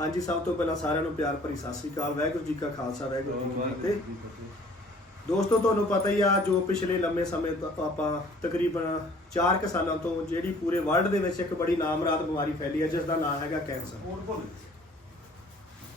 ਹਾਂਜੀ ਸਭ ਤੋਂ ਪਹਿਲਾਂ ਸਾਰਿਆਂ ਨੂੰ ਪਿਆਰ ਭਰੀ ਸਤਿ ਸ੍ਰੀ ਅਕਾਲ ਵਾਹਿਗੁਰੂ ਜੀ ਕਾ ਖਾਲਸਾ ਵਾਹਿਗੁਰੂ ਜੀ ਕੀ ਫਤਿਹ। ਦੋਸਤੋ ਤੁਹਾਨੂੰ ਪਤਾ ਹੀ ਆ ਜੋ ਪਿਛਲੇ ਲੰਮੇ ਸਮੇਂ ਤੋਂ ਆਪਾਂ ਤਕਰੀਬਨ 4 ਕੁ ਸਾਲਾਂ ਤੋਂ ਜਿਹੜੀ ਪੂਰੇ ਵਰਲਡ ਦੇ ਵਿੱਚ ਇੱਕ ਬੜੀ ਨਾਮਰਾਦ ਬਿਮਾਰੀ ਫੈਲੀ ਹੈ ਜਿਸ ਦਾ ਨਾਮ ਹੈਗਾ ਕੈਂਸਰ।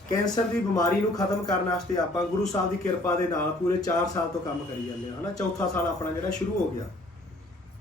ਕੈਂਸਰ ਦੀ ਬਿਮਾਰੀ ਨੂੰ ਖਤਮ ਕਰਨ ਵਾਸਤੇ ਆਪਾਂ ਗੁਰੂ ਸਾਹਿਬ ਦੀ ਕਿਰਪਾ ਦੇ ਨਾਲ ਪੂਰੇ 4 ਸਾਲ ਤੋਂ ਕੰਮ ਕਰੀ ਜਾਂਦੇ ਹਾਂ ਹਨਾ? ਚੌਥਾ ਸਾਲ ਆਪਣਾ ਜਿਹੜਾ ਸ਼ੁਰੂ ਹੋ ਗਿਆ।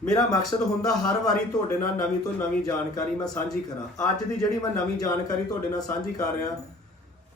ਮੇਰਾ ਮਕਸਦ ਹੁੰਦਾ ਹਰ ਵਾਰੀ ਤੁਹਾਡੇ ਨਾਲ ਨਵੀਂ ਤੋਂ ਨਵੀਂ ਜਾਣਕਾਰੀ ਮੈਂ ਸਾਂਝੀ ਕਰਾਂ। ਅੱਜ ਦੀ ਜਿਹੜੀ ਮੈਂ ਨਵੀਂ ਜਾਣਕਾਰੀ ਤੁਹਾਡੇ ਨਾਲ ਸਾਂਝੀ ਕਰ ਰਿਹਾ,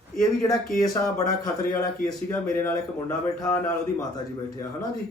ਇਹ ਵੀ ਜਿਹੜਾ ਕੇਸ ਆ, ਬੜਾ ਖਤਰੇ ਵਾਲਾ ਕੇਸ ਸੀਗਾ। ਮੇਰੇ ਨਾਲ ਇੱਕ ਮੁੰਡਾ ਬੈਠਾ, ਨਾਲ ਉਹਦੀ ਮਾਤਾ ਜੀ ਬੈਠੇ ਆ, ਹਨਾ ਜੀ?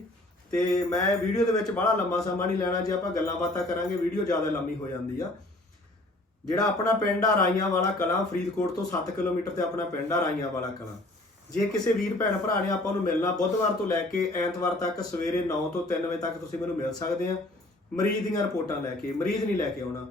ਤੇ ਮੈਂ ਵੀਡੀਓ ਦੇ ਵਿੱਚ ਬੜਾ ਲੰਮਾ ਸਮਾਂ ਨਹੀਂ ਲੈਣਾ, ਜੇ ਆਪਾਂ ਗੱਲਾਂ ਬਾਤਾਂ ਕਰਾਂਗੇ, ਵੀਡੀਓ ਜ਼ਿਆਦਾ ਲੰਮੀ ਹੋ ਜਾਂਦੀ ਆ। ਜਿਹੜਾ ਆਪਣਾ ਪਿੰਡ ਆ ਰਾਈਆਂ ਵਾਲਾ ਕਲਾਂ, ਫਰੀਦਕੋਟ ਤੋਂ 7 ਕਿਲੋਮੀਟਰ ਤੇ ਆਪਣਾ ਪਿੰਡ ਆ ਰਾਈਆਂ ਵਾਲਾ ਕਲਾਂ। ਜੇ ਕਿਸੇ ਵੀਰ ਭੈਣ ਭਰਾ ਨੇ ਆਪਾਂ ਨੂੰ ਮਿਲਣਾ ਬੁੱਧਵਾਰ ਤੋਂ ਲੈ ਕੇ ਐਤਵਾਰ ਤੱਕ ਸਵੇਰੇ 9 ਤੋਂ 3 ਵਜੇ ਤੱਕ ਤੁਸੀਂ ਮੈਨੂੰ ਮਿਲ ਸਕਦੇ ਆ। ਮਰੀਜ਼ ਦੀਆਂ ਰਿਪੋਰਟਾਂ ਲੈ ਕੇ ਮਰੀਜ਼ ਨਹੀਂ ਲੈ ਕੇ ਆਉਣਾ।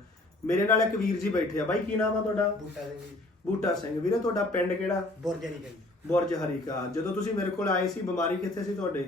ਮੇਰੇ ਨਾਲ ਇੱਕ ਵੀਰ ਜੀ ਬੈਠੇ ਆ। ਬਾਈ ਕੀ ਨਾਮ ਆ ਤੁਹਾਡਾ? ਬੂਟਾ ਵੀ ਬੂਟਾ ਸਿੰਘ। ਵੀਰੇ ਤੁਹਾਡਾ ਪਿੰਡ ਕਿਹੜਾ? ਬੁਰਜਰੀ ਗਈ ਬੁਰਜ ਹਰੀਕਾ। ਜਦੋਂ ਤੁਸੀਂ ਮੇਰੇ ਕੋਲ ਆਏ ਸੀ ਬਿਮਾਰੀ ਕਿੱਥੇ ਸੀ ਤੁਹਾਡੇ?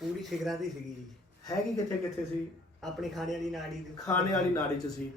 ਪੂਰੀ ਸਿਗਰਾਂ ਦੀ ਸੀਗੀ ਜੀ। ਹੈਗੀ ਕਿੱਥੇ ਕਿੱਥੇ ਸੀ? ਆਪਣੇ ਖਾਣੇ ਵਾਲੀ ਨਾੜੀ ਖਾਣੇ ਵਾਲੀ ਨਾੜੀ 'ਚ ਸੀ।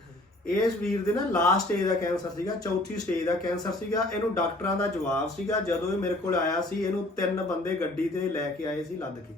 ਇਸ ਵੀਰ ਦੇ ਨਾ ਲਾਸਟ ਸਟੇਜ ਦਾ ਕੈਂਸਰ ਸੀਗਾ ਚੌਥੀ ਸਟੇਜ ਦਾ ਕੈਂਸਰ ਸੀਗਾ ਇਹਨੂੰ ਡਾਕਟਰਾਂ ਦਾ ਜਵਾਬ ਸੀਗਾ ਜਦੋਂ ਇਹ ਮੇਰੇ ਕੋਲ ਆਇਆ ਸੀ ਇਹਨੂੰ ਤਿੰਨ ਬੰਦੇ ਗੱਡੀ ਤੇ ਲੈ ਕੇ ਆਏ ਸੀ ਲੱਦ ਕੇ।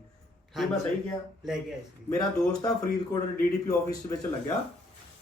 ਕੀ ਮੈਂ ਸਹੀ ਕਿਹਾ? ਲੈ ਕੇ ਆਏ ਸੀ। ਮੇਰਾ ਦੋਸਤ ਆ ਫਰੀਦਕੋਟ ਡੀਡੀਪੀ ਆਫਿਸ ਵਿੱਚ ਲੱਗਿਆ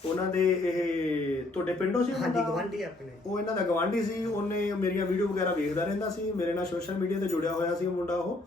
ਉਹਨਾਂ ਦੇ ਇਹ ਤੁਹਾਡੇ ਪਿੰਡੋਂ ਸੀ ਹਾਂਜੀ? ਗਵਾਂਢੀ ਆਪਣੇ। ਉਹ ਇਹਨਾਂ ਦਾ ਗਵਾਂਢੀ ਸੀ ਉਹਨੇ ਮੇਰੀਆਂ ਵੀਡੀਓ ਵਗੈਰਾ ਵੇਖਦਾ ਰਹਿੰਦਾ ਸੀ ਮੇਰੇ ਨਾਲ ਸੋਸ਼ਲ ਮੀਡੀਆ ਤੇ ਜੁੜਿਆ ਹੋਇਆ ਸੀ ਮੁੰਡਾ ਉਹ।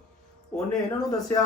ਉਹਨੇ ਇਹਨਾਂ ਨੂੰ ਦੱਸਿਆ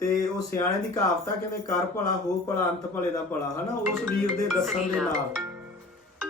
ਤੇ ਉਹ ਸਿਆਣੇ ਦੀ ਕਹਾਵਤ ਆ ਕਿਵੇਂ ਕਰ ਭਲਾ ਹੋ ਭਲਾ ਅੰਤ ਭਲੇ ਦਾ ਭਲਾ ਹਨਾ? ਉਸ ਵੀਰ ਦੇ ਦੱਸਣ ਦੇ ਨਾਲ।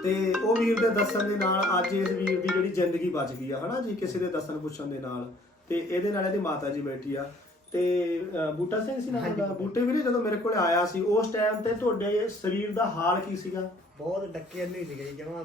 ਤੇ ਉਹ ਵੀਰ ਦੇ ਦੱਸਣ ਦੇ ਨਾਲ ਅੱਜ ਇਸ ਵੀਰ ਦੀ ਜਿਹੜੀ ਜ਼ਿੰਦਗੀ ਬਚ ਗਈ ਆ ਹਨਾ ਜੀ? ਕਿਸੇ ਦੇ ਦੱਸਣ ਪੁੱਛਣ ਦੇ ਨਾਲ। ਤੇ ਇਹਦੇ ਨਾਲ ਇਹਦੀ ਮਾਤਾ ਜੀ ਬੈਠੀ ਆ। ਤੇ ਅ, ਬੂਟਾ ਸਿੰਘ ਸੀ ਨਾਮ ਦਾ ਬੂਟੇ। ਵੀਰੇ ਜਦੋਂ ਮੇਰੇ ਕੋਲ ਆਇਆ ਸੀ ਉਸ ਟਾਈਮ ਤੇ ਤੁਹਾਡੇ ਸਰੀਰ ਦਾ ਹਾਲ ਕੀ ਸੀਗਾ? ਬਹੁਤ ਡੱਕੇ ਨਹੀਂ ਸੀਗੇ ਜੀ ਜਮਾ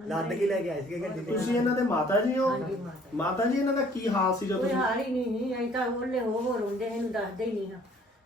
ਲੱਦ ਕੇ ਲੈ ਕੇ ਆਏ ਸੀਗੇ ਗੱਡੀ ਤੇ? ਤੁਸੀਂ ਇਹਨਾਂ ਦੇ ਮਾਤਾ ਜੀ ਹੋ? ਹਾਂਜੀ, ਮਾਤਾ। ਮਾਤਾ ਜੀ ਇਹਨਾਂ ਦਾ ਕੀ ਹਾਲ ਸੀ ਜਦੋਂ ਕੋਈ ਹਾਲ ਹੀ ਨਹੀਂ ਨਹੀਂ ਅਸੀਂ ਤਾਂ ਉਹਲੇ ਹੋ ਹੋ ਰੋਂਦੇ ਇਹਨੂੰ ਦੱਸਦੇ ਹੀ ਨਹੀਂ ਹਾਂ।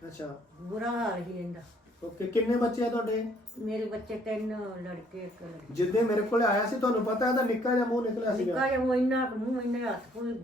ਅੱਛਾ। ਬੁਰਾ ਹਾਲ ਹੀ ਇਹਦਾ। ਓਕੇ ਕਿੰਨੇ ਬੱਚੇ ਆ ਤੁਹਾਡੇ? ਮੇਰੇ ਬੱਚੇ ਤਿੰਨ ਲੜਕੇ ਇੱਕ ਲੜਕੀ। ਜਿੱਦੇ ਮੇਰੇ ਕੋਲ ਆਇਆ ਸੀ ਤੁਹਾਨੂੰ ਪਤਾ ਇਹਦਾ ਨਿੱਕਾ ਜਿਹਾ ਮੂੰਹ ਨਿਕਲਿਆ ਸੀਗਾ? ਨਿੱਕਾ ਜਿਹਾ ਉਹ ਇੰਨਾ ਕੁ ਮੂੰਹ ਇੰਨਾ ਹੱਥ ਕੋਈ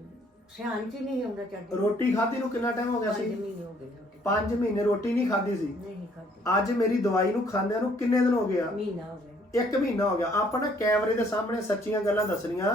ਸਿਆਣ ਚ ਹੀ ਨਹੀਂ ਆਉਂਦਾ ਚੱਜ ਰੋਟੀ ਖਾਧੀ ਨੂੰ ਕਿੰਨਾ ਟਾਈਮ ਹੋ ਗਿਆ ਸੀ? ਮਹੀਨੇ ਹੋ ਗਏ ਰੋਟੀ। 5 ਮਹੀਨੇ ਰੋਟੀ ਨਹੀਂ ਖਾਧੀ ਸੀ? ਨਹੀਂ ਖਾਧੀ। ਅੱਜ ਮੇਰੀ ਦਵਾਈ ਨੂੰ ਖਾਂਦਿਆਂ ਨੂੰ ਕਿੰਨੇ ਦਿਨ ਹੋ ਗਿਆ? ਮਹੀਨਾ ਹੋ ਗਿਆ। ਇੱਕ ਮਹੀਨਾ ਹੋ ਗਿਆ। ਆਪਾਂ ਨਾ ਕੈਮਰੇ ਦੇ ਸਾਹਮਣੇ ਸੱਚੀਆਂ ਗੱਲਾਂ ਦੱਸਣੀਆਂ।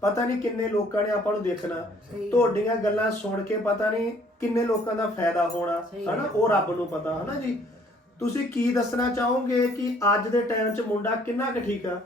ਪਤਾ ਨਹੀਂ ਕਿੰਨੇ ਲੋਕਾਂ ਨੇ ਆਪਾਂ ਨੂੰ ਦੇਖਣਾ। ਤੁਹਾਡੀਆਂ ਗੱਲਾਂ ਸੁਣ ਕੇ ਪਤਾ ਨਹੀਂ ਕਿੰਨੇ ਲੋਕਾਂ ਦਾ ਫਾਇਦਾ ਹੋਣਾ। ਹਨਾ? ਉਹ ਰੱਬ ਨੂੰ ਪਤਾ। ਹਨਾ ਜੀ? ਤੁਸੀਂ ਕੀ ਦੱਸਣਾ ਚਾਹੋਗੇ ਕਿ ਅੱਜ ਦੇ ਟਾਈਮ 'ਚ ਮੁੰਡਾ ਕਿੰਨਾ ਕੁ ਠੀਕ ਆ?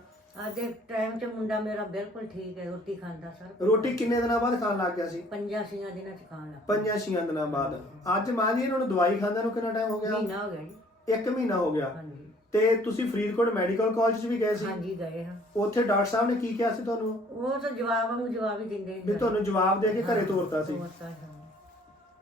ਅੱਜ ਦੇ ਟਾਈਮ 'ਚ ਮੁੰਡਾ ਮੇਰਾ ਬਿਲਕੁਲ ਠੀਕ ਹੈ। ਰੋਟੀ ਖਾਂਦਾ ਸਰ। ਰੋਟੀ ਕਿੰਨੇ ਦਿਨਾਂ ਬਾਅਦ ਖਾਣ ਲੱਗ ਗਿਆ ਸੀ? ਪੰਜਾਂ ਛੀਆਂ ਦਿਨਾਂ ਚ ਖਾਣ ਲੱਗ ਪੰਜਾਂ ਛੀਆਂ ਦਿਨਾਂ ਬਾਅਦ। ਅੱਜ ਮਾਂ ਜੀ ਇਹਨਾਂ ਨੂੰ ਦਵਾਈ ਖਾਂਦਿਆਂ ਨੂੰ ਕਿੰਨਾ ਟਾਈਮ ਹੋ। ਗਿਆ? ਮਹੀਨਾ ਹੋ ਗਿਆ ਜੀ। ਇੱਕ ਮਹੀਨਾ ਹੋ ਗਿਆ। ਹਾਂਜੀ। ਤੇ ਤੁਸੀਂ ਫਰੀਦਕੋਟ ਮੈਡੀਕਲ ਕਾਲਜ 'ਚ ਵੀ ਗਏ ਸੀ? ਹਾਂਜੀ ਗਏ ਹਾਂ। ਉੱਥੇ ਡਾਕਟਰ ਸਾਹਿਬ ਨੇ ਕੀ ਕਿਹਾ ਸੀ ਤੁਹਾਨੂੰ? ਉਹ ਤਾਂ ਜਵਾਬ ਨੂੰ ਜਵਾਬ ਹੀ ਦਿੰਦੇ ਵੀ ਤੁਹਾਨੂੰ ਜਵਾਬ ਦੇ ਕੇ ਘਰੇ ਤੋਰਤਾ ਸੀ। ਤੋਰਤਾ।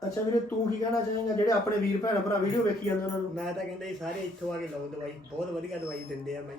ਅੱਛਾ ਵੀਰੇ ਤੂੰ ਕੀ ਕਹਿਣਾ ਚਾਹੇਂਗਾ? ਜਿਹੜੇ ਆਪਣੇ ਵੀਰ ਭੈਣ ਭਰਾ ਵੀਡੀਓ ਵੇਖੀ ਜਾਂਦੇ ਉਹਨਾਂ ਨੂੰ? ਮੈਂ ਤਾਂ ਕਹਿੰਦਾ ਜੀ ਸਾਰੇ ਇੱਥੋਂ ਆ ਕੇ ਲਓ ਦਵਾਈ। ਬਹੁਤ ਵਧੀਆ ਦਵਾਈ ਦਿੰਦੇ ਆ ਮੈਂ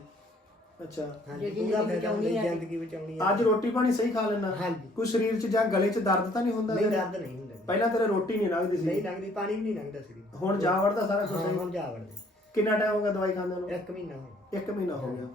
ਅੱਛਾ। ਹਾਂਜੀ ਜੇ ਪੂਰਾ ਜ਼ਿੰਦਗੀ ਫਾਇਦਾ ਬਚਾਉਣੀ ਹੁੰਦਾ ਹੈ। ਜ਼ਿੰਦਗੀ ਬਚਾਉਣੀ ਆ ਅੱਜ ਰੋਟੀ ਪਾਣੀ ਸਹੀ ਖਾ ਲੈਣਾ ਹਾਂਜੀ। ਕੋਈ ਸਰੀਰ 'ਚ ਜਾਂ ਗਲੇ 'ਚ ਦਰਦ ਤਾਂ ਨਹੀਂ ਹੁੰਦਾ ਨਹੀਂ ਤੇਰੇ? ਦਰਦ ਨਹੀਂ ਹੁੰਦਾ ਜੀ। ਪਹਿਲਾਂ ਤੇਰੇ ਰੋਟੀ ਨਹੀਂ ਲੰਗਦੀ ਪਾਣੀ ਵੀ ਨਹੀਂ ਲੰਗਦਾ ਸੀ ਹੁਣ ਜਾ ਵੜਦਾ ਸਾਰਾ ਕੁਝ ਹਾਂ ਸਹੀ? ਹੁਣ ਜਾ ਵੜਦੇ। ਕਿੰਨਾ ਟਾਈਮ ਹੋ ਗਿਆ ਦਵਾਈ ਖਾਂਦੇ ਨੂੰ? ਇੱਕ ਮਹੀਨਾ ਹੋ ਇੱਕ ਮਹੀਨਾ ਹੋ ਗਿਆ।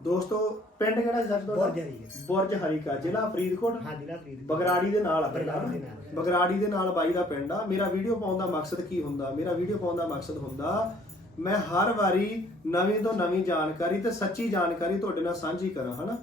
ਦੋਸਤੋ ਪਿੰਡ ਕਿਹੜਾ ਸੀ ਤੁਹਾਡਾ? ਬੁਰਜ ਹਰੀਕਾ। ਬੁਰਜ ਹਰੀਕਾ ਜ਼ਿਲ੍ਹਾ ਫਰੀਦਕੋਟ। ਹਾਂਜੀ ਲਾ ਪ੍ਰੀਤ ਬਗਰਾੜੀ ਦੇ ਨਾਲ ਆ ਪਿੰਡ ਬਗਰਾੜੀ ਹਨਾ? ਦੇ ਨਾਲ। ਬਗਰਾੜੀ ਦੇ ਨਾਲ ਬਾਈ ਦਾ ਪਿੰਡ ਆ। ਮੇਰਾ ਵੀਡੀਓ ਪਾਉਣ ਦਾ ਮਕਸਦ ਕੀ ਹੁੰਦਾ? ਮੇਰਾ ਵੀਡੀਓ ਪਾਉਣ ਦਾ ਮਕਸਦ ਹੁੰਦਾ ਮੈਂ ਹਰ ਵਾਰੀ ਨਵੀਂ ਤੋਂ ਨਵੀਂ ਜਾਣਕਾਰੀ ਤੇ ਸੱਚੀ ਜਾਣਕਾਰੀ ਤੁਹਾਡੇ ਨਾਲ ਸਾਂਝੀ ਕਰਾਂ ਹਨਾ?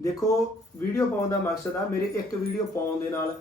ਦੇਖੋ ਵੀਡੀਓ ਪਾਉਣ ਦਾ ਮਕਸਦ ਆ। ਮੇਰੇ ਇੱਕ ਵੀਡੀਓ ਪਾਉਣ ਦੇ ਨਾਲ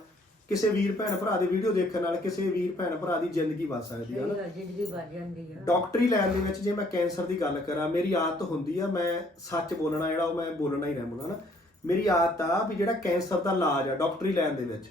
ਕਿਸੇ ਵੀਰ ਭੈਣ ਭਰਾ ਦੀ ਵੀਡੀਓ ਦੇਖਣ ਨਾਲ ਕਿਸੇ ਵੀਰ ਭੈਣ ਭਰਾ ਦੀ ਜ਼ਿੰਦਗੀ ਬਚ ਸਕਦੀ ਹੈ ਸਹੀ ਨਾ ਗੱਲ, ਜ਼ਿੰਦਗੀ ਬਚ ਜਾਂਦੀ ਆ। ਡਾਕਟਰੀ ਲਾਈਨ ਦੇ ਵਿੱਚ ਜੇ ਮੈਂ ਕੈਂਸਰ ਦੀ ਗੱਲ ਕਰਾਂ ਮੇਰੀ ਆਦਤ ਹੁੰਦੀ ਆ ਮੈਂ ਸੱਚ ਬੋਲਣਾ ਜਿਹੜਾ ਉਹ ਮੈਂ ਬੋਲਣਾ ਹੀ ਰਹਿਣਾ ਨਾ ਮੇਰੀ ਆਦਤ ਆ ਵੀ ਜਿਹੜਾ ਕੈਂਸਰ ਦਾ ਇਲਾਜ ਆ ਡਾਕਟਰੀ ਲਾਈਨ ਦੇ ਵਿੱਚ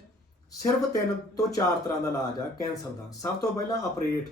ਸਿਰਫ ਤਿੰਨ ਤੋਂ ਚਾਰ ਤਰ੍ਹਾਂ ਦਾ ਇਲਾਜ ਆ ਕੈਂਸਰ ਦਾ। ਸਭ ਤੋਂ ਪਹਿਲਾਂ ਆਪਰੇਟ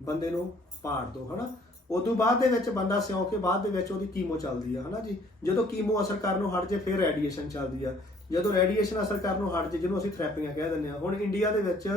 ਬੰਦੇ ਨੂੰ ਪਾੜ ਦੋ ਹਨਾ? ਉਦੋਂ ਬਾਅਦ ਦੇ ਵਿੱਚ ਬੰਦਾ ਸਿਉਂ ਕੇ ਬਾਅਦ ਦੇ ਵਿੱਚ ਉਹਦੀ ਕੀਮੋ ਚੱਲਦੀ ਆ ਹਨਾ ਜੀ? ਜਦੋਂ ਕੀਮੋ ਅਸਰ ਕਰਨ ਨੂੰ ਹਟ ਜੇ ਫਿਰ ਰੇਡੀਏਸ਼ਨ ਚੱਲਦੀ ਆ। ਜਦੋਂ ਰੇਡੀਏਸ਼ਨ ਅਸਰ ਕਰਨ ਨੂੰ ਹਟ ਜੇ ਜਿਹਨੂੰ ਅਸੀਂ ਥੈਰੇਪੀਆਂ ਕਹਿ ਦਿੰਦੇ ਆ ਹੁਣ ਇੰਡੀਆ ਦੇ ਵਿੱਚ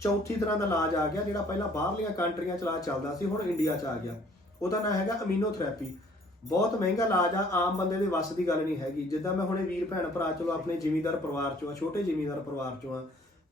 ਚੌਥੀ ਤਰ੍ਹਾਂ ਦਾ ਇਲਾਜ ਆ ਗਿਆ ਜਿਹੜਾ ਪਹਿਲਾਂ ਬਾਹਰਲੀਆਂ ਕੰਟਰੀਆਂ ਚ ਇਲਾਜ ਚੱਲਦਾ ਸੀ ਹੁਣ ਇੰਡੀਆ ਚ ਆ ਗਿਆ। ਉਹਦਾ ਨਾਮ ਹੈਗਾ ਅਮੀਨੋਥੈਰੇਪੀ ਬਹੁਤ ਮਹਿੰਗਾ ਇਲਾਜ ਆ ਆਮ ਬੰਦੇ ਦੇ ਵੱਸ ਦੀ ਗੱਲ ਨਹੀਂ ਹੈਗੀ। ਜਿੱਦਾਂ ਮੈਂ ਹੁਣੇ ਵੀਰ ਭੈਣ ਭਰਾ ਚਲੋ ਆਪਣੇ ਜ਼ਿਮੀਂਦਾਰ ਪਰਿਵਾਰ ਚੋਂ ਆ ਛੋਟੇ ਜ਼ਿਮੀਂਦਾਰ ਪਰਿਵਾਰ ਚੋਂ ਆ।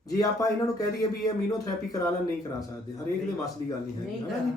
ਜੇ ਆਪਾਂ ਇਹਨਾਂ ਨੂੰ ਕਹਿ ਦਈਏ ਵੀ ਇਹ ਅਮੀਨੋਥੈਰੇਪੀ ਕਰਾ ਲੈਣ ਨਹੀਂ ਕਰਾ ਸਕਦੇ। ਹਰੇਕ ਦੇ ਵੱਸ ਦੀ ਗੱਲ ਨਹੀਂ ਹੈਗੀ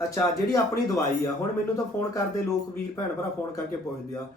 ਅੱਛਾ ਜਿਹੜੀ ਆਪਣੀ ਦਵਾਈ ਆ ਹੁਣ ਮੈਨੂੰ ਤਾਂ ਫੋਨ ਕਰਦੇ ਲੋਕ ਵੀਰ ਭੈਣ ਭਰਾ ਫੋਨ ਕਰਕੇ ਪੁੱਛਦੇ ਆ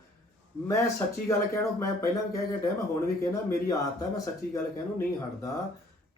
ਮੈਂ ਸੱਚੀ ਗੱਲ ਕਹਿਣਾ, ਮੈਂ ਪਹਿਲਾਂ ਵੀ ਕਹਿ ਕੇ ਡਿਆ, ਮੈਂ ਹੁਣ ਵੀ ਕਹਿੰਦਾ ਮੇਰੀ ਆਦਤ ਹੈ, ਮੈਂ ਸੱਚੀ ਗੱਲ ਕਹਿਣੋਂ ਨਹੀਂ ਹਟਦਾ।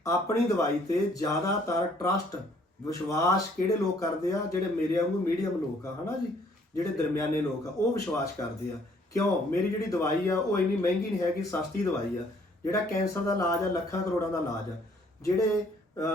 ਆਪਣੀ ਦਵਾਈ ਤੇ ਜ਼ਿਆਦਾਤਰ ਟਰਸਟ ਵਿਸ਼ਵਾਸ ਕਿਹੜੇ ਲੋਕ ਕਰਦੇ ਆ, ਜਿਹੜੇ ਮੇਰੇ ਵਾਂਗੂ ਮੀਡੀਅਮ ਲੋਕ ਆ, ਹਨਾ ਜੀ? ਜਿਹੜੇ ਦਰਮਿਆਨੇ ਲੋਕ ਆ, ਉਹ ਵਿਸ਼ਵਾਸ ਕਰਦੇ ਆ। ਕਿਉਂ? ਮੇਰੀ ਜਿਹੜੀ ਦਵਾਈ ਆ, ਉਹ ਇੰਨੀ ਮਹਿੰਗੀ ਨਹੀਂ ਹੈਗੀ, ਸਸਤੀ ਦਵਾਈ ਆ। ਜਿਹੜਾ ਕੈਂਸਰ ਦਾ ਇਲਾਜ ਆ, ਲੱਖਾਂ ਕਰੋੜਾਂ ਦਾ ਇਲਾਜ ਆ। ਜਿਹੜੇ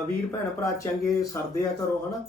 ਵੀਰ ਭੈਣ ਭਰਾ ਚੰਗੇ ਸਰਦੇ ਆ ਘਰੋਂ, ਹਨਾ?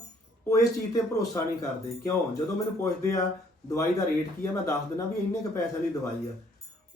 ਉਹ ਇਸ ਚੀਜ਼ ਤੇ ਭਰੋਸਾ ਨਹੀਂ ਕਰਦੇ। ਕਿਉਂ? ਜਦੋਂ ਮੈਨੂੰ ਪੁੱਛਦੇ ਆ ਦਵਾਈ ਦਾ ਰੇਟ ਕੀ ਆ? ਮੈਂ ਦੱਸ ਦਿੰਦਾ ਵੀ ਇੰਨੇ ਕੁ ਪੈਸੇ ਦੀ ਦਵਾਈ ਆ।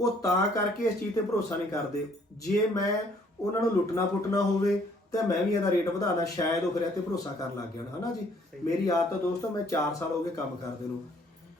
ਉਹ ਤਾਂ ਕਰਕੇ ਇਸ ਚੀਜ਼ ਤੇ ਭਰੋਸਾ ਨਹੀਂ ਕਰਦੇ। ਜੇ ਮੈਂ ਉਹਨਾਂ ਨੂੰ ਲੁੱਟਣਾ ਪੁੱਟਣਾ ਹੋਵੇ ਤਾਂ ਮੈਂ ਵੀ ਇਹਦਾ ਰੇਟ ਵਧਾਣਾ ਸ਼ਾਇਦ ਉਹ ਫਿਰ ਇਹ ਤੇ ਭਰੋਸਾ ਕਰਨ ਲੱਗ ਜਾਣ। ਹਨਾ ਜੀ? ਮੇਰੀ ਆਦਤ ਆ ਦੋਸਤੋ ਮੈਂ 4 ਸਾਲ ਹੋ ਗਏ ਕੰਮ ਕਰਦੇ ਨੂੰ।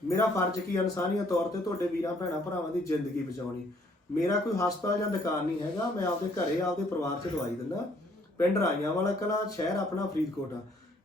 ਮੇਰਾ ਫਰਜ਼ ਕੀ ਇਨਸਾਨੀਅਤ ਤੌਰ ਤੇ ਤੁਹਾਡੇ ਵੀਰਾਂ ਭੈਣਾਂ ਭਰਾਵਾਂ ਦੀ ਜ਼ਿੰਦਗੀ ਬਚਾਉਣੀ। ਮੇਰਾ ਕੋਈ ਹਸਪਤਾਲ ਜਾਂ ਦੁਕਾਨ ਨਹੀਂ ਹੈਗਾ। ਮੈਂ ਆਪਦੇ ਘਰੇ ਆਪਦੇ ਪਰਿਵਾਰ 'ਚ ਦਵਾਈ ਦਿੰਦਾ। ਪਿੰਡ ਰਾਈਆਂ ਵਾਲਾ ਕਲਾ ਸ਼ਹਿਰ ਆਪਣਾ ਫਰੀਦਕੋਟ ਆ।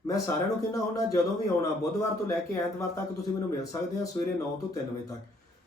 ਮੈਂ ਸਾਰਿਆਂ ਨੂੰ ਕਹਿੰਦਾ ਹੁੰਦਾ, ਜਦੋਂ ਵੀ ਆਉਣਾ, ਬੁੱਧਵਾਰ ਤੋਂ ਲੈ ਕੇ ਐਤਵਾਰ ਤੱਕ ਤੁਸੀਂ ਮੈਨੂੰ ਮਿਲ ਸਕਦੇ ਆ ਸਵੇਰੇ 9 ਤੋਂ 3 ਵਜੇ ਤੱਕ।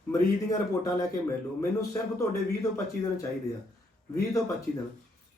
ਮਰੀਜ਼ ਦੀਆਂ ਰਿਪੋਰਟਾਂ ਲੈ ਕੇ ਮਿਲ। ਲਓ ਮੈਨੂੰ ਸਿਰਫ ਤੁਹਾਡੇ 20 ਤੋਂ 25 ਦਿਨ ਚਾਹੀਦੇ ਆ। 20 ਤੋਂ 25 ਦਿਨ।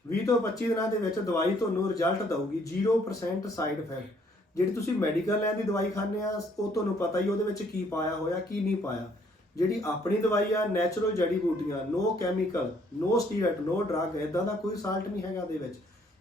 20 ਤੋਂ 25 ਦਿਨਾਂ ਦੇ ਵਿੱਚ ਦਵਾਈ ਤੁਹਾਨੂੰ ਰਿਜ਼ਲਟ ਦਊਗੀ 0% ਸਾਈਡ ਇਫੈਕਟ ਜਿਹੜੀ ਤੁਸੀਂ ਮੈਡੀਕਲ ਲੈਣ ਦੀ ਦਵਾਈ ਖਾਂਦੇ ਆ, ਉਹ ਤੁਹਾਨੂੰ ਪਤਾ ਹੀ ਉਹਦੇ ਵਿੱਚ ਕੀ ਪਾਇਆ ਹੋਇਆ, ਕੀ ਨਹੀਂ ਪਾਇਆ। ਜਿਹੜੀ ਆਪਣੀ ਦਵਾਈ ਆ ਨੈਚੁਰਲ ਜੜੀ ਬੂਟੀਆਂ no chemical no steroid no drug ਇਦਾਂ ਦਾ ਕੋਈ ਸਾਲਟ ਨਹੀਂ ਹੈਗਾ ਦੇ ਵਿੱਚ।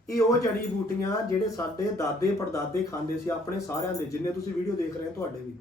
ਇਹ ਉਹ ਜੜੀ ਬੂਟੀਆਂ ਜਿਹੜੇ ਸਾਡੇ ਦਾਦੇ ਪੜਦਾਦੇ ਖਾਂਦੇ ਸੀ ਆਪਣੇ ਸਾਰਿਆਂ ਦੇ, ਜਿੰਨੇ ਤੁਸੀਂ ਵੀਡੀਓ ਦੇਖ ਰਹੇ ਹੋ ਤੁਹਾਡੇ ਵੀ।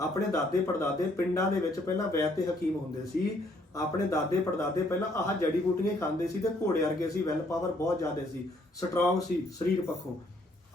ਆਪਣੇ ਦਾਦੇ ਪੜਦਾਦੇ ਪਿੰਡਾਂ ਦੇ ਵਿੱਚ ਪਹਿਲਾਂ ਵੈਦ ਤੇ ਹਕੀਮ ਹੁੰਦੇ ਸੀ। ਆਪਣੇ ਦਾਦੇ ਪੜਦਾਦੇ ਪਹਿਲਾਂ ਆਹ ਜੜੀ ਬੂਟੀਆਂ ਖਾਂਦੇ ਸੀ ਤੇ ਘੋੜੇ ਵਰਗੇ ਸੀ ਵੈਲ ਪਾਵਰ ਬਹੁਤ ਜ਼ਿਆਦਾ ਸੀ ਸਟਰੋਂਗ ਸੀ, ਸਰੀਰ ਪੱਖੋਂ।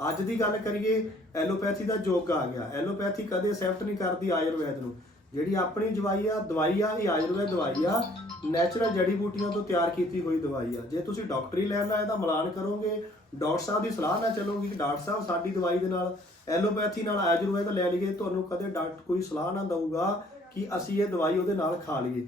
ਅੱਜ ਦੀ ਗੱਲ ਕਰੀਏ ਐਲੋਪੈਥੀ ਦਾ ਯੁੱਗ ਆ ਗਿਆ। ਐਲੋਪੈਥੀ ਕਦੇ ਅਸੈਪਟ ਨਹੀਂ ਕਰਦੀ ਆਯੁਰਵੈਦ ਨੂੰ। ਜਿਹੜੀ ਆਪਣੀ ਦਵਾਈ ਆ ਦਵਾਈ ਆ, ਇਹ ਆਯੁਰਵੈਦ ਦਵਾਈ ਆ ਨੈਚੁਰਲ ਜੜੀ ਬੂਟੀਆਂ ਤੋਂ ਤਿਆਰ ਕੀਤੀ ਹੋਈ ਦਵਾਈ ਆ। ਜੇ ਤੁਸੀਂ ਡਾਕਟਰੀ ਲੈਣ ਦਾ ਇਹਦਾ ਮਿਲਾਨ ਕਰੋਗੇ, ਡਾਕਟਰ ਸਾਹਿਬ ਦੀ ਸਲਾਹ ਨਾਲ ਚੱਲੋਗੇ ਕਿ ਡਾਕਟਰ ਸਾਹਿਬ ਸਾਡੀ ਦਵਾਈ ਦੇ ਨਾਲ, ਐਲੋਪੈਥੀ ਨਾਲ ਆਯੁਰਵੈਦ ਲੈ ਲਈਏ, ਤੁਹਾਨੂੰ ਕਦੇ ਡਾਕਟਰ ਕੋਈ ਸਲਾਹ ਨਾ ਦਊਗਾ ਕਿ ਅਸੀਂ ਇਹ ਦਵਾਈ ਉਹਦੇ ਨਾਲ ਖਾ ਲਈਏ।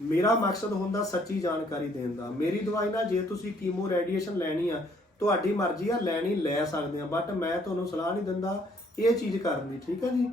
ਮੇਰਾ ਮਕਸਦ ਹੁੰਦਾ ਸੱਚੀ ਜਾਣਕਾਰੀ ਦੇਣ ਦਾ। ਮੇਰੀ ਦਵਾਈ ਨਾਲ ਜੇ ਤੁਸੀਂ ਕੀਮੋ ਰੇਡੀਏਸ਼ਨ ਲੈਣੀ ਆ, ਤੁਹਾਡੀ ਮਰਜ਼ੀ ਆ, ਲੈਣੀ ਲੈ ਸਕਦੇ ਆ, ਬਟ ਮੈਂ ਤੁਹਾਨੂੰ ਸਲਾਹ ਨਹੀਂ ਦਿੰਦਾ ਇਹ ਚੀਜ਼ ਕਰਨ ਦੀ, ਠੀਕ ਹੈ ਜੀ?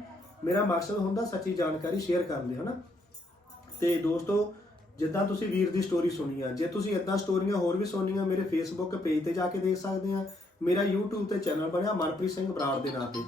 ਮੇਰਾ ਮਕਸਦ ਹੁੰਦਾ ਸੱਚੀ ਜਾਣਕਾਰੀ ਸ਼ੇਅਰ ਕਰਨ ਦੀ, ਹਨਾ? ਤੇ ਦੋਸਤੋ, ਜਿੱਦਾਂ ਤੁਸੀਂ ਵੀਰ ਦੀ ਸਟੋਰੀ ਸੁਣੀ ਆ, ਜੇ ਤੁਸੀਂ ਇਦਾਂ ਸਟੋਰੀਆਂ ਹੋਰ ਵੀ ਸੁਣਨੀਆਂ, ਮੇਰੇ ਫੇਸਬੁੱਕ ਪੇਜ ਤੇ ਜਾ ਕੇ ਦੇਖ ਸਕਦੇ ਆ, ਮੇਰਾ YouTube ਤੇ ਚੈਨਲ ਬਣਿਆ ਮਨਪ੍ਰੀਤ ਸਿੰਘ ਬਰਾੜ ਦੇ ਨਾਂ ਤੇ।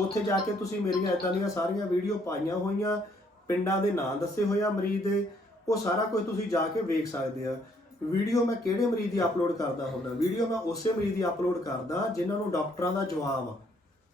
ਉੱਥੇ ਜਾ ਕੇ ਤੁਸੀਂ ਮੇਰੀਆਂ ਇਦਾਂ ਦੀਆਂ ਸਾਰੀਆਂ ਵੀਡੀਓ ਪਾਈਆਂ ਹੋਈਆਂ, ਪਿੰਡਾਂ ਦੇ ਨਾਂ ਦੱਸੇ ਹੋਏ ਆ ਮਰੀਜ਼ ਦੇ, ਉਹ ਸਾਰਾ ਕੁਝ ਤੁਸੀਂ ਜਾ ਕੇ ਵੇਖ ਸਕਦੇ ਆ। ਵੀਡੀਓ ਮੈਂ ਕਿਹੜੇ ਮਰੀਜ਼ ਦੀ ਅਪਲੋਡ ਕਰਦਾ ਹੁੰਦਾ? ਵੀਡੀਓ ਮੈਂ ਉਸੇ ਮਰੀਜ਼ ਦੀ ਅਪਲੋਡ ਕਰਦਾ, ਜਿਨ੍ਹਾਂ ਨੂੰ ਡਾਕਟਰਾਂ ਦਾ ਜਵਾਬ ਆ।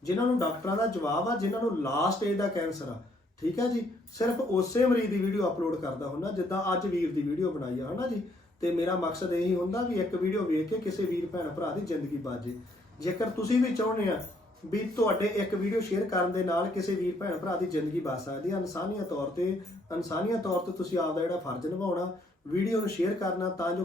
ਜਿਨ੍ਹਾਂ ਨੂੰ ਡਾਕਟਰਾਂ ਦਾ ਜਵਾਬ ਆ, ਜਿਨ੍ਹਾਂ ਨੂੰ ਲਾਸਟ ਸਟੇਜ ਦਾ ਕੈਂਸਰ ਆ। ਠੀਕ ਹੈ ਜੀ? ਸਿਰਫ ਉਸੇ ਮਰੀਜ਼ ਦੀ ਵੀਡੀਓ ਅਪਲੋਡ ਕਰਦਾ ਹੁੰਦਾ, ਜਿੱਦਾਂ ਅੱਜ ਵੀਰ ਦੀ ਵੀਡੀਓ ਬਣਾਈ ਆ, ਹਨਾ ਜੀ? ਤੇ ਮੇਰਾ ਮਕਸਦ ਇਹੀ ਹੁੰਦਾ ਵੀ ਇੱਕ ਵੀਡੀਓ ਵੇਖ ਕੇ ਕਿਸੇ ਵੀਰ ਭੈਣ ਭਰਾ ਦੀ ਜ਼ਿੰਦਗੀ ਬਚ ਜੇ। ਜੇਕਰ ਤੁਸੀਂ ਵੀ ਚਾਹੁੰਦੇ ਆ ਵੀ ਤੁਹਾਡੇ ਇੱਕ ਵੀਡੀਓ ਸ਼ੇਅਰ ਕਰਨ ਦੇ ਨਾਲ ਕਿਸੇ ਵੀਰ ਭੈਣ ਭਰਾ ਦੀ ਜ਼ਿੰਦਗੀ ਬਚ ਸਕਦੀ ਹੈ ਇਨਸਾਨੀਅਤ ਤੌਰ ਤੇ, ਇਨਸਾਨੀਅਤ ਤੌਰ ਤੇ ਤੁਸੀਂ ਆਪਦਾ ਜਿਹੜਾ ਫਰਜ਼ ਨਿਭਾਉਣਾ ਵੀਡੀਓ ਨੂੰ ਸ਼ੇਅਰ ਕਰਨਾ ਤਾਂ ਜੋ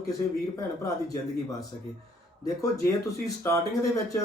ਕਿਸੇ ਵੀਰ ਭੈਣ ਭਰਾ ਦੀ ਜ਼ਿੰਦਗੀ ਬਚ ਸਕੇ। ਦੇਖੋ, ਜੇ ਤੁਸੀਂ ਸਟਾਰਟਿੰਗ ਦੇ ਵਿੱਚ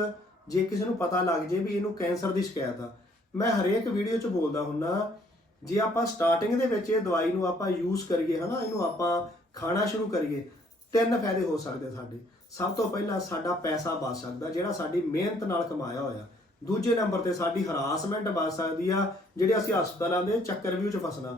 ਜੇ ਕਿਸੇ ਨੂੰ ਪਤਾ ਲੱਗ ਜੇ ਵੀ ਇਹਨੂੰ ਕੈਂਸਰ ਦੀ ਸ਼ਿਕਾਇਤ ਆ ਮੈਂ ਹਰੇਕ ਵੀਡੀਓ 'ਚ ਬੋਲਦਾ ਹੁੰਨਾ ਜੇ ਆਪਾਂ ਸਟਾਰਟਿੰਗ ਦੇ ਵਿੱਚ ਇਹ ਦਵਾਈ ਨੂੰ ਆਪਾਂ ਯੂਜ਼ ਕਰੀਏ ਹਨਾ ਇਹਨੂੰ ਆਪਾਂ ਖਾਣਾ ਸ਼ੁਰੂ ਕਰੀਏ ਤਿੰਨ ਫਾਇਦੇ ਹੋ ਸਕਦੇ ਸਾਡੇ। ਸਭ ਤੋਂ ਪਹਿਲਾਂ ਸਾਡਾ ਪੈਸਾ ਬਚ ਸਕਦਾ ਜਿਹੜਾ ਸਾਡੀ ਮਿਹਨਤ ਨਾਲ ਕਮਾਇਆ ਹੋਇਆ। ਦੂਜੇ ਨੰਬਰ ਤੇ ਸਾਡੀ ਹਰਾਸਮੈਂਟ ਬਚ ਸਕਦੀ ਆ ਜਿਹੜੇ ਅਸੀਂ ਹਸਪਤਾਲਾਂ ਦੇ ਚੱਕਰ ਵਿਊ 'ਚ ਫਸਣਾ।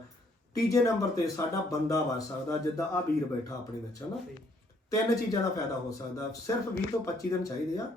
ਤੀਜੇ ਨੰਬਰ ਤੇ ਸਾਡਾ ਬੰਦਾ ਬਚ ਸਕਦਾ ਜਿੱਦਾਂ ਆ ਵੀਰ ਬੈਠਾ ਆਪਣੇ ਵਿੱਚ ਹਨਾ। ਤਿੰਨ ਚੀਜ਼ਾਂ ਦਾ ਫਾਇਦਾ ਹੋ ਸਕਦਾ ਸਿਰਫ 20 ਤੋਂ 25 ਦਿਨ ਚਾਹੀਦੇ ਆ।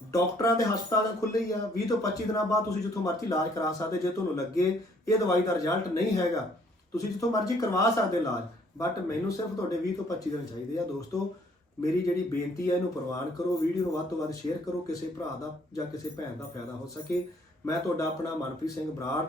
ਡਾਕਟਰਾਂ ਦੇ ਹਸਪਤਾਲ ਖੁੱਲੇ ਹੀ ਆ 20 ਤੋਂ 25 ਦਿਨਾਂ ਬਾਅਦ ਤੁਸੀਂ ਜਿੱਥੋਂ ਮਰਜ਼ੀ ਇਲਾਜ ਕਰਾ ਸਕਦੇ, ਜੇ ਤੁਹਾਨੂੰ ਲੱਗੇ ਇਹ ਦਵਾਈ ਦਾ ਰਿਜ਼ਲਟ ਨਹੀਂ ਹੈਗਾ, ਤੁਸੀਂ ਜਿੱਥੋਂ ਮਰਜ਼ੀ ਕਰਵਾ ਸਕਦੇ ਇਲਾਜ ਬਟ ਮੈਨੂੰ ਸਿਰਫ ਤੁਹਾਡੇ 20 ਤੋਂ 25 ਦਿਨ ਚਾਹੀਦੇ ਆ ਦੋਸਤੋ, ਮੇਰੀ ਜਿਹੜੀ ਬੇਨਤੀ ਹੈ ਇਹਨੂੰ ਪ੍ਰਵਾਨ ਕਰੋ, ਵੀਡੀਓ ਨੂੰ ਵੱਧ ਤੋਂ ਵੱਧ ਸ਼ੇਅਰ ਕਰੋ, ਕਿਸੇ ਭਰਾ ਦਾ ਜਾਂ ਕਿਸੇ ਭੈਣ ਦਾ ਫਾਇਦਾ ਹੋ ਸਕੇ। ਮੈਂ ਤੁਹਾਡਾ ਆਪਣਾ ਮਨਪ੍ਰੀਤ ਸਿੰਘ ਬਰਾੜ,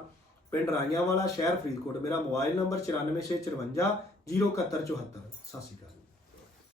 ਪਿੰਡ ਰਾਈਆਂ ਵਾਲਾ ਸ਼ਹਿਰ ਫਰੀਦਕੋਟ, ਮੇਰਾ ਮੋਬਾਈਲ ਨੰਬਰ 9465 07174 ਸਤਿ ਸ਼੍ਰੀ ਅਕਾਲ।